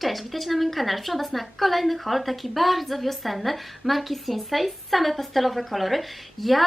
Cześć, witajcie na moim kanale. Proszę Was na kolejny haul, taki bardzo wiosenny, marki Sinsei, same pastelowe kolory. Ja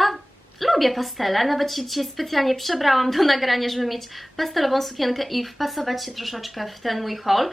lubię pastele, nawet się dzisiaj specjalnie przebrałam do nagrania, żeby mieć pastelową sukienkę i wpasować się troszeczkę w ten mój haul,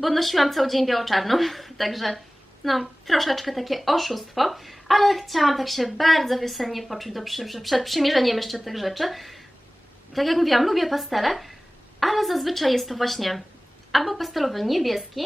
bo nosiłam cały dzień biało-czarną, także no troszeczkę takie oszustwo, ale chciałam tak się bardzo wiosennie poczuć do przy, przed przymierzeniem jeszcze tych rzeczy. Tak jak mówiłam, lubię pastele, ale zazwyczaj jest to właśnie albo pastelowy niebieski,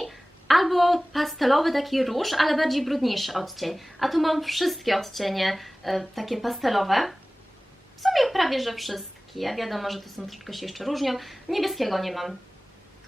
albo pastelowy taki róż, ale bardziej brudniejszy odcień. A tu mam wszystkie odcienie e, takie pastelowe. W sumie prawie, że wszystkie. Wiadomo, że to są troszkę się jeszcze różnią. Niebieskiego nie mam.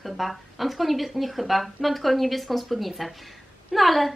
Chyba. Mam tylko niebie... nie chyba. Mam tylko niebieską spódnicę. No ale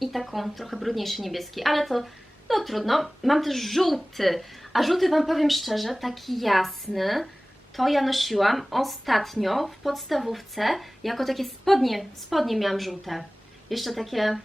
i taką trochę brudniejszy niebieski, ale to no trudno. Mam też żółty. A żółty Wam powiem szczerze, taki jasny. To ja nosiłam ostatnio w podstawówce jako takie spodnie. Spodnie miałam żółte. Jeszcze takie.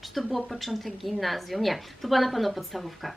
Czy to było początek gimnazjum? Nie, to była na pewno podstawówka.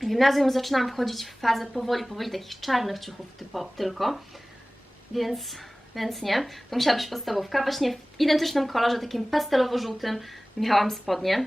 W gimnazjum zaczynałam wchodzić w fazę powoli, powoli takich czarnych ciuchów typo, tylko. Więc, więc nie. To musiała być podstawówka. Właśnie w identycznym kolorze, takim pastelowo-żółtym miałam spodnie.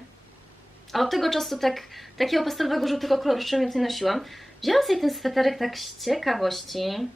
A od tego czasu tak, takiego pastelowego żółtego koloru jeszcze więcej nosiłam. Wzięłam sobie ten sweterek tak z ciekawości.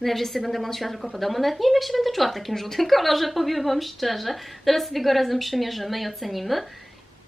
Najwyżej sobie będę go nosiła tylko po domu. Nawet nie wiem, jak się będę czuła w takim żółtym kolorze, powiem Wam szczerze. Teraz sobie go razem przymierzymy i ocenimy.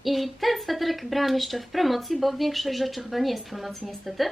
I ten sweterek brałam jeszcze w promocji, bo większość rzeczy chyba nie jest w promocji niestety.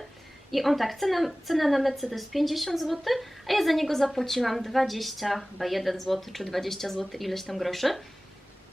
I on tak, cena, cena na metce to jest 50 zł, a ja za niego zapłaciłam 20, chyba 1 zł czy 20 zł, ileś tam groszy.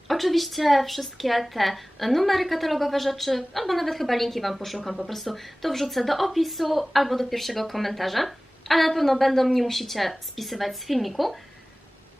Oczywiście wszystkie te numery katalogowe rzeczy, albo nawet chyba linki Wam poszukam, po prostu to wrzucę do opisu albo do pierwszego komentarza, ale na pewno będą, nie musicie spisywać z filmiku.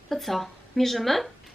To co, mierzymy?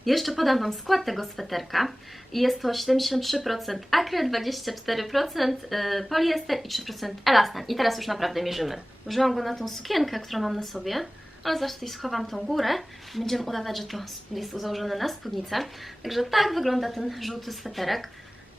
Jeszcze podam Wam skład tego sweterka. Jest to 73% akryl, 24% y, poliester i 3% elastan. I teraz już naprawdę mierzymy. Użyłam go na tą sukienkę, którą mam na sobie, ale zaraz tutaj schowam tą górę. Będziemy udawać, że to jest założone na spódnicę. Także tak wygląda ten żółty sweterek.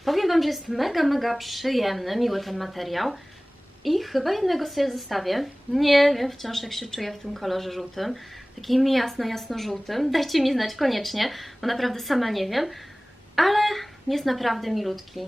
Powiem Wam, że jest mega, mega przyjemny, miły ten materiał. I chyba jednego sobie zostawię. Nie wiem wciąż jak się czuję w tym kolorze żółtym. Takim jasno, jasno żółtym. Dajcie mi znać koniecznie, bo naprawdę sama nie wiem. Ale jest naprawdę milutki.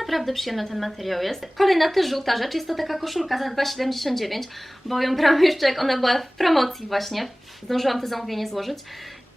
Naprawdę przyjemny ten materiał jest. Kolejna też żółta rzecz, jest to taka koszulka za 2,79, bo ją brałam jeszcze jak ona była w promocji właśnie. Zdążyłam to zamówienie złożyć.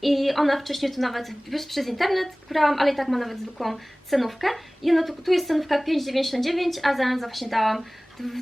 I ona wcześniej tu nawet już przez internet brałam, ale i tak ma nawet zwykłą cenówkę. I ona tu, tu jest cenówka 5,99, a za nią właśnie dałam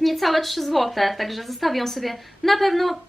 niecałe 3 zł, także zostawię ją sobie na pewno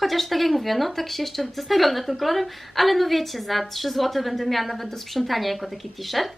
Chociaż tak jak mówię, no tak się jeszcze zostawiam na tym kolorem, ale no wiecie, za 3 zł będę miała nawet do sprzątania jako taki t-shirt.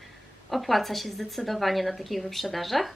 Opłaca się zdecydowanie na takich wyprzedażach.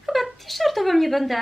Chyba t-shirtu Wam nie będę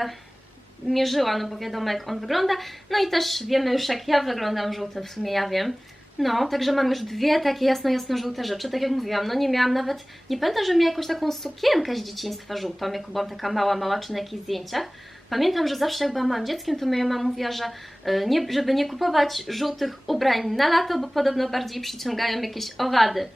mierzyła, no bo wiadomo jak on wygląda. No i też wiemy już jak ja wyglądam żółtym, w sumie ja wiem. No, także mam już dwie takie jasno-jasno-żółte rzeczy, tak jak mówiłam, no nie miałam nawet, nie pamiętam, że miałam jakąś taką sukienkę z dzieciństwa żółtą, jak byłam taka mała, mała, czy na jakichś zdjęciach. Pamiętam, że zawsze jak byłam małym dzieckiem, to moja mama mówiła, że y, nie, żeby nie kupować żółtych ubrań na lato, bo podobno bardziej przyciągają jakieś owady.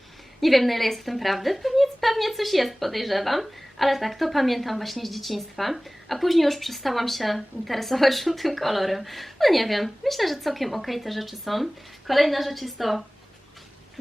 Nie wiem na ile jest w tym prawdy, pewnie, pewnie coś jest, podejrzewam, ale tak, to pamiętam właśnie z dzieciństwa, a później już przestałam się interesować żółtym kolorem. No nie wiem, myślę, że całkiem ok te rzeczy są. Kolejna rzecz jest to,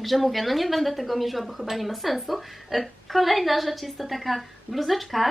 że mówię, no nie będę tego mierzyła, bo chyba nie ma sensu. E, Kolejna rzecz jest to taka bluzeczka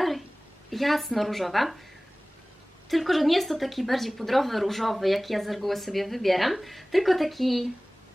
jasno-różowa, tylko, że nie jest to taki bardziej pudrowy, różowy, jaki ja z reguły sobie wybieram, tylko taki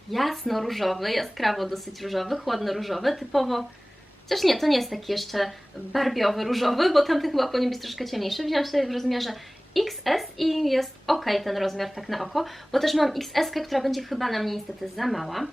jasno-różowy, jaskrawo dosyć różowy, chłodno-różowy, typowo... Chociaż nie, to nie jest taki jeszcze barbiowy, różowy, bo tamten chyba powinien być troszkę ciemniejszy. Wziąłam sobie w rozmiarze XS i jest ok ten rozmiar tak na oko, bo też mam XS, która będzie chyba na mnie niestety za mała.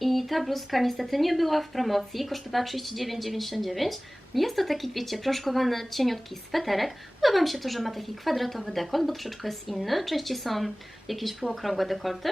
I ta bluzka niestety nie była w promocji, kosztowała 39,99. Jest to taki, wiecie, prążkowany, cieniutki sweterek. Podoba mi się to, że ma taki kwadratowy dekolt, bo troszeczkę jest inny. Częściej są jakieś półokrągłe dekolty.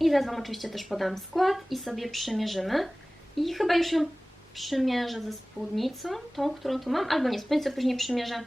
I zaraz Wam oczywiście też podam skład i sobie przymierzymy. I chyba już ją przymierzę ze spódnicą, tą, którą tu mam, albo nie, spódnicę później przymierzę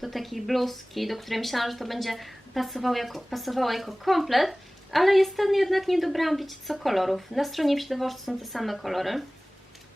do takiej bluzki, do której myślałam, że to będzie pasowało jako, jako komplet, ale jest ten jednak nie dobrałam, wiecie co, kolorów. Na stronie wydawało, że są te same kolory,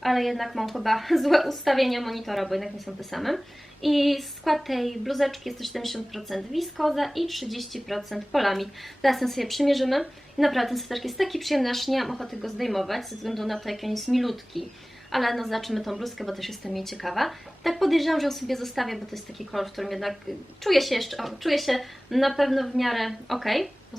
ale jednak mam chyba złe ustawienia monitora, bo jednak nie są te same. I skład tej bluzeczki jest to 70% wiskoza i 30% polamid. Zaraz ten sobie przymierzymy. I naprawdę ten sweterek jest taki przyjemny, aż nie mam ochoty go zdejmować, ze względu na to, jak on jest milutki. Ale no zobaczymy tą bluzkę, bo też jestem jej ciekawa. Tak podejrzewam, że ją sobie zostawię, bo to jest taki kolor, w którym jednak y, czuję się jeszcze, o, czuję się na pewno w miarę okej. Po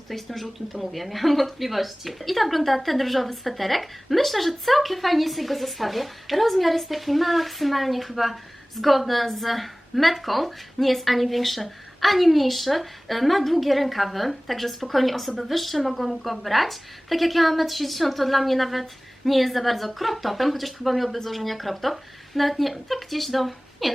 prostu tym żółtym to mówię, miałam wątpliwości. I tak wygląda ten różowy sweterek. Myślę, że całkiem fajnie sobie go zostawię. Rozmiar jest taki maksymalnie chyba zgodny z metką. Nie jest ani większy, ani mniejszy. E, Ma długie rękawy, także spokojnie osoby wyższe mogą go brać. Tak jak ja mam 1,60 m, to dla mnie nawet nie jest za bardzo crop topem, chociaż to chyba miałby z założenia crop top. Nawet nie, tak gdzieś do, nie,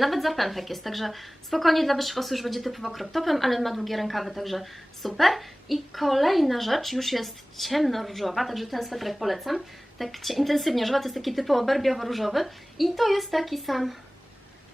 nawet za pępek jest, także spokojnie dla wyższych osób już będzie typowo crop topem, ale ma długie rękawy, także super. I kolejna rzecz już jest ciemno-różowa, także ten sweterek polecam. Tak intensywnie różowa, to jest taki typowo berbiowo-różowy i to jest taki sam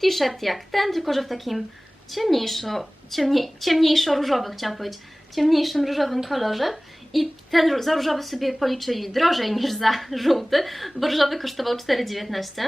t-shirt jak ten, tylko że w takim ciemniejszo, ciemnie, ciemniejszo-różowym, chciałam powiedzieć, ciemniejszym różowym kolorze. I ten za różowy sobie policzyli drożej niż za żółty, bo różowy kosztował 4,19.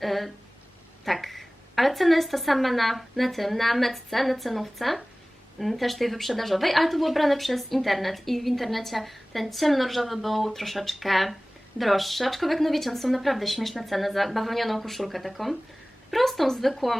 Yy, tak, ale cena jest ta sama na, na tym, na metce, na cenówce, mm, też tej wyprzedażowej, ale to było brane przez internet i w internecie ten ciemnoróżowy był troszeczkę droższy, aczkolwiek no wiecie, są naprawdę śmieszne ceny za bawełnianą koszulkę taką, prostą, zwykłą.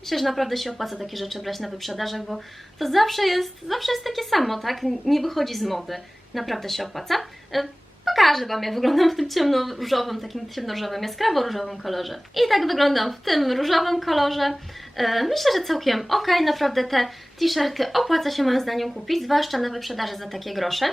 Myślę, że naprawdę się opłaca takie rzeczy brać na wyprzedażach, bo to zawsze jest, zawsze jest takie samo, tak? Nie wychodzi z mody. Naprawdę się opłaca. E, Pokażę Wam, jak wyglądam w tym ciemno-różowym, takim ciemno-różowym, jaskrawo-różowym kolorze. I tak wyglądam w tym różowym kolorze. E, Myślę, że całkiem ok. Naprawdę te t-shirty opłaca się moim zdaniem kupić, zwłaszcza na wyprzedaży za takie grosze.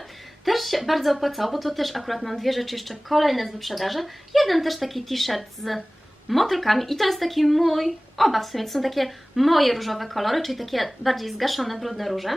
Też się bardzo opłacało, bo to też akurat mam dwie rzeczy jeszcze kolejne z wyprzedaży. Jeden też taki t-shirt z motylkami i to jest taki mój, oba w sumie, to są takie moje różowe kolory, czyli takie bardziej zgaszone, brudne róże.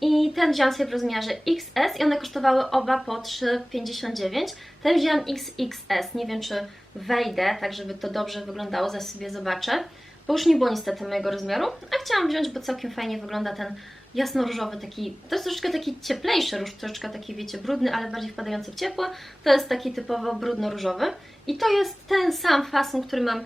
I ten wziąłam sobie w rozmiarze XS i one kosztowały oba po 3,59. Ten wzięłam XXS, nie wiem czy wejdę, tak żeby to dobrze wyglądało, zaraz sobie zobaczę. Bo już nie było niestety mojego rozmiaru, a chciałam wziąć, bo całkiem fajnie wygląda ten jasno-różowy, taki, to jest troszeczkę taki cieplejszy róż, troszeczkę taki wiecie, brudny, ale bardziej wpadający w ciepło. To jest taki typowo brudno-różowy. I to jest ten sam fason, który mam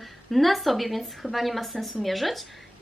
na sobie, więc chyba nie ma sensu mierzyć.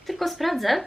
Tylko sprawdzę,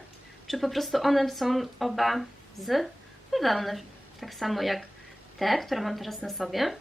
czy po prostu one są oba z bawełny. Tak samo jak te, które mam teraz na sobie.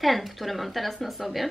Ten, który mam teraz na sobie.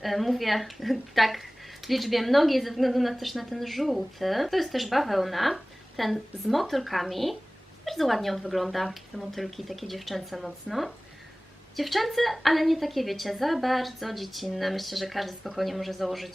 E, Mówię tak w liczbie mnogiej ze względu na też na ten żółty. To jest też bawełna. Ten z motylkami. Bardzo ładnie on wygląda. Te motylki takie dziewczęce mocno. Dziewczęce, ale nie takie wiecie, za bardzo dziecinne. Myślę, że każdy spokojnie może założyć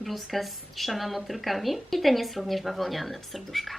bluzkę z trzema motylkami. I ten jest również bawełniany w serduszka.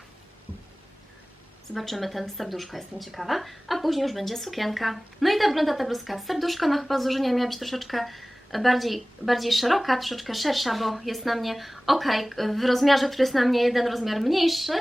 Zobaczymy ten serduszko, jestem ciekawa. A później już będzie sukienka. No i tak wygląda ta bluzka. Serduszko, no chyba złożenia miała być troszeczkę bardziej, bardziej szeroka, troszeczkę szersza, bo jest na mnie ok, w rozmiarze, który jest na mnie jeden rozmiar mniejszy,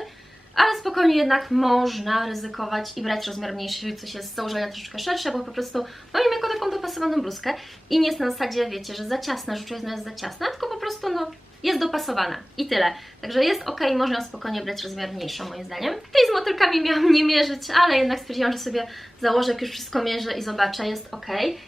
ale spokojnie jednak można ryzykować i brać rozmiar mniejszy, coś jest z założenia troszeczkę szersze, bo po prostu mam jako taką dopasowaną bluzkę i nie jest na zasadzie, wiecie, że za ciasna, że czuję, jest za ciasna, tylko po prostu no jest dopasowana i tyle. Także jest ok, można spokojnie brać rozmiar mniejszą moim zdaniem. Tej z motylkami miałam nie mierzyć, ale jednak stwierdziłam, że sobie założę, jak już wszystko mierzę i zobaczę, jest ok.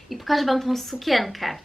I pokażę Wam tą sukienkę.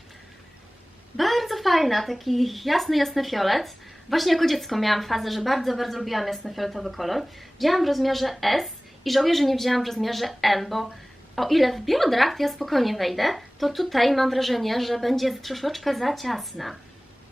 Bardzo fajna, taki jasny, jasny fiolet. Właśnie jako dziecko miałam fazę, że bardzo, bardzo lubiłam jasno-fioletowy kolor. Wzięłam w rozmiarze S i żałuję, że nie wzięłam w rozmiarze M, bo o ile w biodrach to ja spokojnie wejdę, to tutaj mam wrażenie, że będzie troszeczkę za ciasna.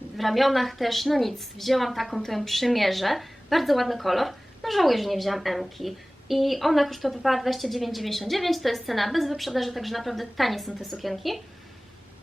W ramionach też, no nic, wzięłam taką, to ją przymierzę. Bardzo ładny kolor. No żałuję, że nie wzięłam M-ki. I ona kosztowała 29,99, to jest cena bez wyprzedaży, także naprawdę tanie są te sukienki.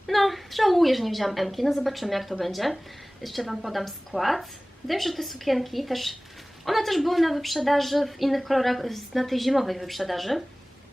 No, żałuję, że nie wzięłam M-ki, no zobaczymy jak to będzie. Jeszcze Wam podam skład. Się, że te sukienki też, one też były na wyprzedaży w innych kolorach, na tej zimowej wyprzedaży.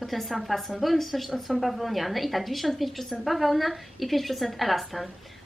To ten sam fason. Były są bawełniane i tak, 95% bawełna i 5% elastan.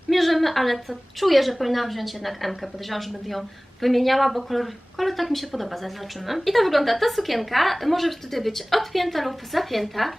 Mierzymy, ale to czuję, że powinnam wziąć jednak M-kę. Podejrzewam, że będę ją wymieniała, bo kolor, kolor tak mi się podoba, zaraz zobaczymy. I tak wygląda ta sukienka. Może tutaj być odpięta lub zapięta.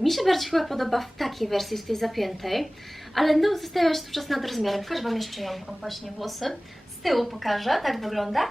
Mi się bardziej chyba podoba w takiej wersji, w tej zapiętej, ale no zostaje jeszcze czas nad rozmiarem. Pokażę Wam jeszcze ją, o właśnie włosy. Z tyłu pokażę, tak wygląda.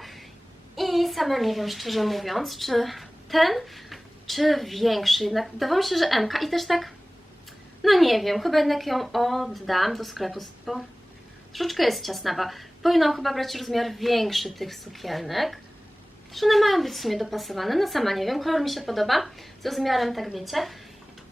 I sama nie wiem, szczerze mówiąc, czy ten, czy większy. Jednak wydawało mi się, że MK i też tak, no nie wiem, chyba jednak ją oddam do sklepu, bo Troszeczkę jest ciasnawa. Powinnam chyba brać rozmiar większy tych sukienek. Że one mają być w sumie dopasowane. No sama nie wiem, kolor mi się podoba. Z rozmiarem, tak wiecie.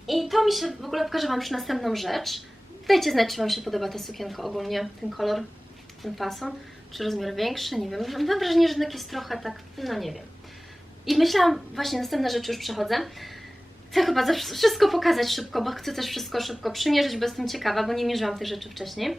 I to mi się w ogóle pokażę Wam już następną rzecz. Dajcie znać, czy Wam się podoba ta sukienka ogólnie, ten kolor, ten fason. Czy rozmiar większy, nie wiem. Mam wrażenie, że jednak jest trochę tak, no nie wiem. I myślałam, właśnie następne rzeczy już przechodzę. Chcę chyba wszystko pokazać szybko, bo chcę też wszystko szybko przymierzyć, bo jestem ciekawa, bo nie mierzyłam tych rzeczy wcześniej.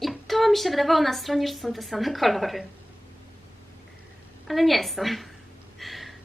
I to mi się wydawało na stronie, że są te same kolory. Ale nie są.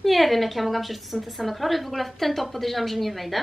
Nie wiem, jak ja mogłam przecież to są te same kolory. W ogóle w ten top podejrzewam, że nie wejdę.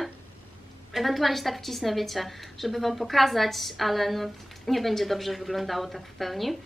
Ewentualnie się tak wcisnę, wiecie, żeby Wam pokazać, ale no nie będzie dobrze wyglądało tak w pełni.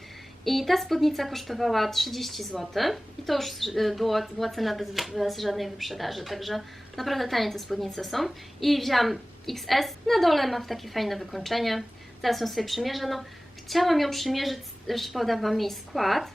I ta spódnica kosztowała 30 zł i to już y, było, była cena bez, bez żadnej wyprzedaży, także naprawdę tanie te spódnice są. I wzięłam XS, na dole ma takie fajne wykończenie, zaraz ją sobie przymierzę. No, chciałam ją przymierzyć, już podam Wam jej skład.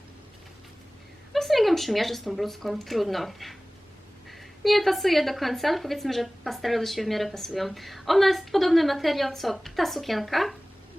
W sumie ją przymierzę z tą bluzką, trudno. Nie pasuje do końca, ale powiedzmy, że pastele do siebie w miarę pasują. Ona jest podobny materiał co ta sukienka,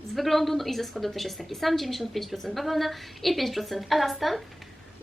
z wyglądu, no i ze składu też jest taki sam, 95% bawełna i 5% elastan.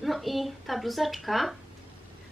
No i ta bluzeczka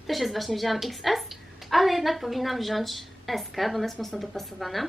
też jest właśnie, wzięłam XS, ale jednak powinnam wziąć S, bo ona jest mocno dopasowana.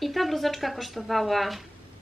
I ta bluzeczka kosztowała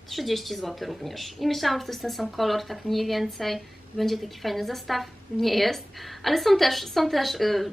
30 zł również. I myślałam, że to jest ten sam kolor, tak mniej więcej. Będzie taki fajny zestaw. Nie jest, ale są też, są też y,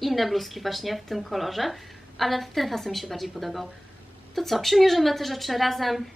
inne bluzki właśnie w tym kolorze, ale ten fason mi się bardziej podobał. To co, przymierzymy te rzeczy razem.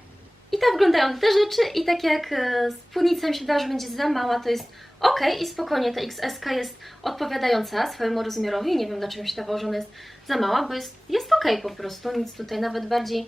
I tak wyglądają te rzeczy i tak jak e, spódnica mi się wydaje, że będzie za mała, to jest ok i spokojnie ta XS jest odpowiadająca swojemu rozmiarowi. Nie wiem dlaczego mi się wydawało, że ona jest za mała, bo jest, jest ok po prostu, nic tutaj nawet bardziej,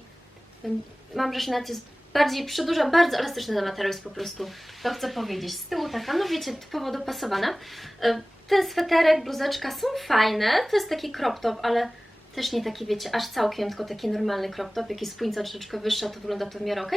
mam wrażenie, że nawet jest bardziej przedłuża, bardzo elastyczny ten materiał jest po prostu, to chcę powiedzieć. Z tyłu taka, no wiecie, typowo dopasowana. E, Ten sweterek, bluzeczka są fajne, to jest taki crop top, ale też nie taki, wiecie, aż całkiem, tylko taki normalny crop top, jakiś spódnica troszeczkę wyższa, to wygląda to w miarę ok,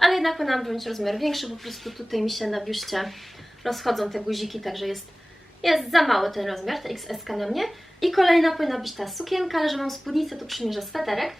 ale jednak powinnam wziąć rozmiar większy, po prostu tutaj mi się na biuście rozchodzą te guziki, także jest, jest za mały ten rozmiar, ta XS na mnie. I kolejna powinna być ta sukienka, ale że mam spódnicę, to przymierzę sweterek.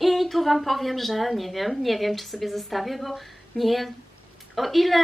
I tu Wam powiem, że nie wiem, nie wiem, czy sobie zostawię, bo nie, o ile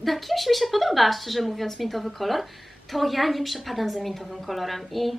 na kimś mi się podoba, szczerze mówiąc, miętowy kolor, to ja nie przepadam za miętowym kolorem i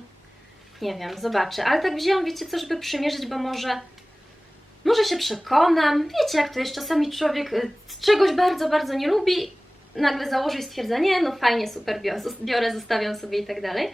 nie wiem, zobaczę. Ale tak wzięłam, wiecie co, żeby przymierzyć, bo może, może się przekonam. Wiecie, jak to jest czasami człowiek y, czegoś bardzo, bardzo nie lubi, nagle założy i stwierdza, nie, no fajnie, super, biorę, biorę zostawiam sobie i tak dalej.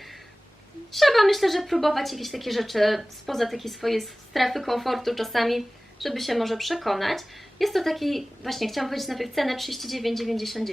Trzeba, myślę, że próbować jakieś takie rzeczy spoza takiej swojej strefy komfortu czasami, żeby się może przekonać. Jest to taki, właśnie chciałam powiedzieć najpierw cenę 39,99,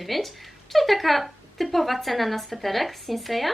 czyli taka typowa cena na sweterek z Sinseya.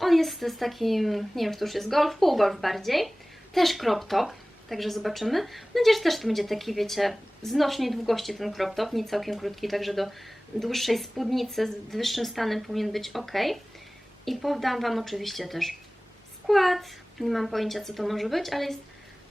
On jest z takim, nie wiem, czy to już jest golf, pół golf bardziej. Też crop top, także zobaczymy. Mam nadzieję, że też to będzie taki, wiecie, znośnej długości ten crop top, nie całkiem krótki, także do dłuższej spódnicy z wyższym stanem powinien być ok. I podam Wam oczywiście też skład. Nie mam pojęcia, co to może być, ale jest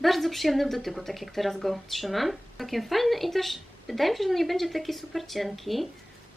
bardzo przyjemny w dotyku, tak jak teraz go trzymam. Całkiem fajny i też wydaje mi się, że nie będzie taki super cienki.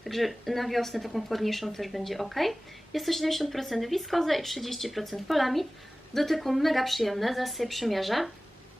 Także na wiosnę taką chłodniejszą też będzie ok. Jest to 70% wiskoza i 30% polamid. W dotyku mega przyjemne, zaraz sobie przymierzę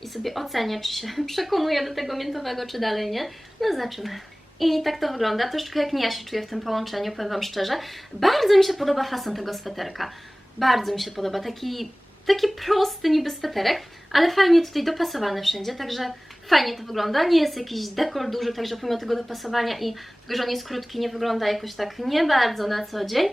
i sobie ocenię, czy się przekonuję do tego miętowego, czy dalej nie. No zobaczymy. I tak to wygląda. Troszeczkę jak nie ja się czuję w tym połączeniu, powiem Wam szczerze. Bardzo mi się podoba fason tego sweterka. Bardzo mi się podoba. Taki, taki prosty niby sweterek, ale fajnie tutaj dopasowany wszędzie, także fajnie to wygląda. Nie jest jakiś dekol duży, także pomimo tego dopasowania i tego, że on jest krótki, nie wygląda jakoś tak nie bardzo na co dzień.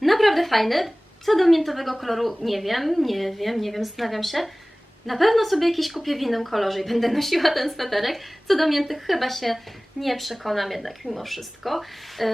Naprawdę fajny. Co do miętowego koloru, nie wiem, nie wiem, nie wiem, zastanawiam się. Na pewno sobie jakiś kupię w innym kolorze i będę nosiła ten sweterek. Co do miętych chyba się nie przekonam jednak mimo wszystko. Yy,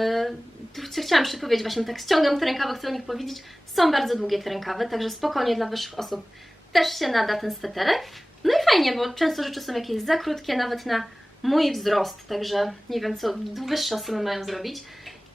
tu chciałam jeszcze powiedzieć, właśnie tak ściągam te rękawy, chcę o nich powiedzieć. Są bardzo długie te rękawy, także spokojnie dla wyższych osób też się nada ten sweterek. No i fajnie, bo często rzeczy są jakieś za krótkie, nawet na mój wzrost, także nie wiem, co wyższe osoby mają zrobić.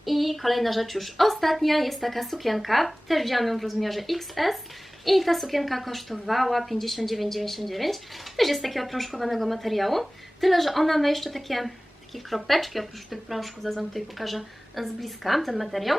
I kolejna rzecz już ostatnia, jest taka sukienka, też wzięłam ją w rozmiarze XS i ta sukienka kosztowała 59,99. Też jest takiego prążkowanego materiału, tyle że ona ma jeszcze takie, takie kropeczki, oprócz tych prążków, zaraz Wam tutaj pokażę z bliska ten materiał.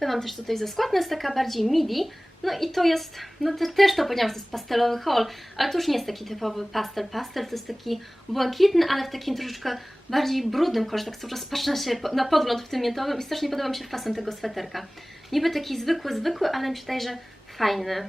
Ja mam też tutaj ze skład, no jest taka bardziej midi, No i to jest, no te, też to powiedziałam, że to jest pastelowy hol, ale to już nie jest taki typowy pastel. Pastel to jest taki błękitny, ale w takim troszeczkę bardziej brudnym kolorze. Tak cały czas patrzę się, na podgląd w tym miętowym i strasznie podoba mi się fason tego sweterka. Niby taki zwykły, zwykły, ale mi się wydaje, że fajny.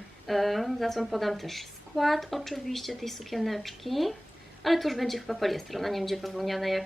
Zaraz Wam podam też skład oczywiście tej sukieneczki, ale tu już będzie chyba poliester, ona nie będzie bawełniana jak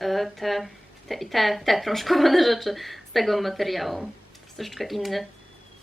yy, te, te, te, te prążkowane rzeczy z tego materiału. To jest troszeczkę inny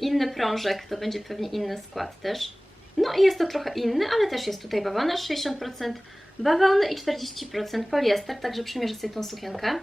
inny prążek, to będzie pewnie inny skład też. No i jest to trochę inny, ale też jest tutaj bawełna, 60% bawełny i 40% poliester, także przymierzę sobie tą sukienkę.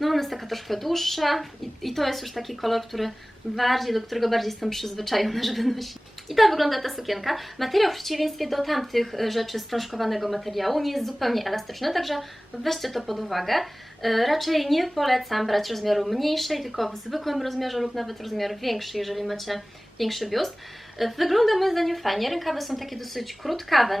No ona jest taka troszkę dłuższa i, i to jest już taki kolor, który bardziej, do którego bardziej jestem przyzwyczajona, żeby nosić. I tak wygląda ta sukienka. Materiał w przeciwieństwie do tamtych e, rzeczy z prążkowanego materiału nie jest zupełnie elastyczny, także weźcie to pod uwagę. E, Raczej nie polecam brać rozmiaru mniejszej, tylko w zwykłym rozmiarze lub nawet rozmiar większy, jeżeli macie większy biust. E, Wygląda moim zdaniem fajnie, rękawy są takie dosyć krótkawe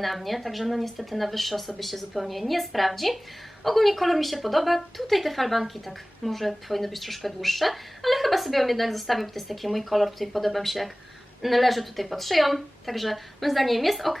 na mnie, także no niestety na wyższe osoby się zupełnie nie sprawdzi. Ogólnie kolor mi się podoba, tutaj te falbanki tak może powinny być troszkę dłuższe, ale chyba sobie ją jednak zostawię, bo to jest taki mój kolor, tutaj podoba mi się jak leży tutaj pod szyją, także moim zdaniem jest ok.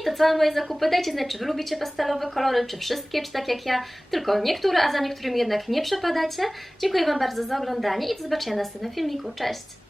I to całe moje zakupy. Dajcie znać, czy Wy lubicie pastelowe kolory, czy wszystkie, czy tak jak ja, tylko niektóre, a za niektórymi jednak nie przepadacie. Dziękuję Wam bardzo za oglądanie i do zobaczenia w następnym filmiku. Cześć!